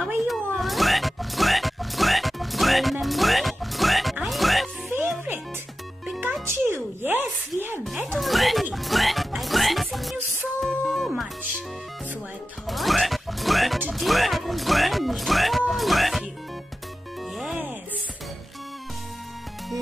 How are you all? Remember? I am your favorite. Pikachu, yes, we have met already. I've been missing you so much. So I thought today I will go and meet all of you. Yes.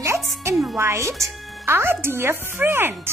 Let's invite our dear friend,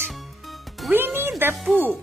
Winnie the Pooh.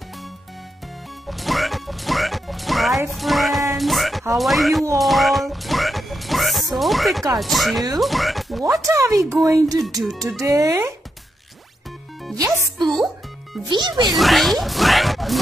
Hi, friend how are you all? So Pikachu, what are we going to do today? Yes, Pooh, we will be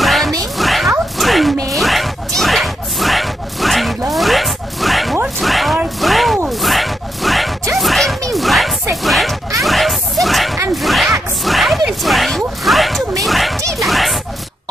learning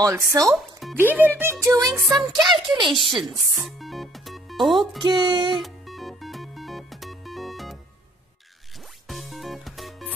Also, we will be doing some calculations. Okay.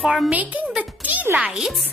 For making the tea lights,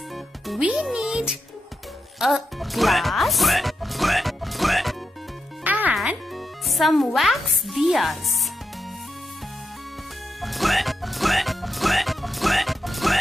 we need a glass and some wax diyas.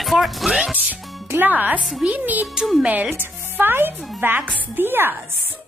For each glass, we need to melt 5 wax diyas.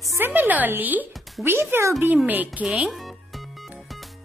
Similarly, we will be making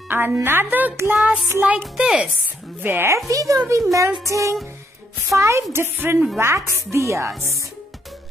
another glass like this where we will be melting 5 different wax diyas.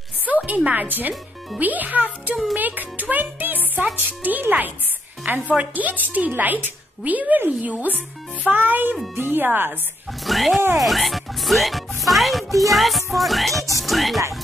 So imagine we have to make 20 such tea lights and for each tea light we will use 5 diyas. Yes, 5 diyas for each tea light.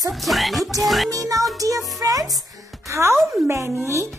So can you tell me now dear friends how many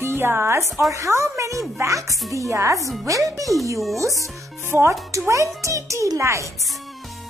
diyas or how many wax diyas will be used for 20 tea lights?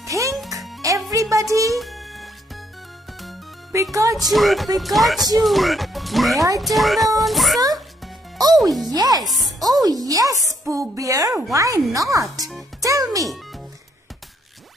Think everybody. Pikachu, Pikachu, may I tell yes, oh yes, Pooh Bear, why not? Tell me.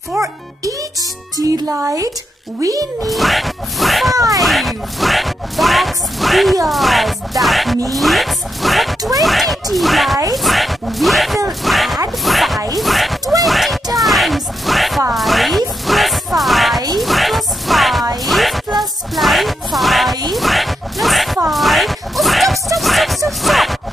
For each tea light, we need five wax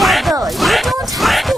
together. You don't have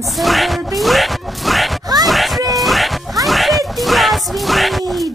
answer will be 100! 100 diyas we need!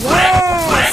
Yes!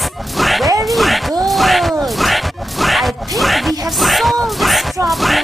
Very good! I think we have solved this problem.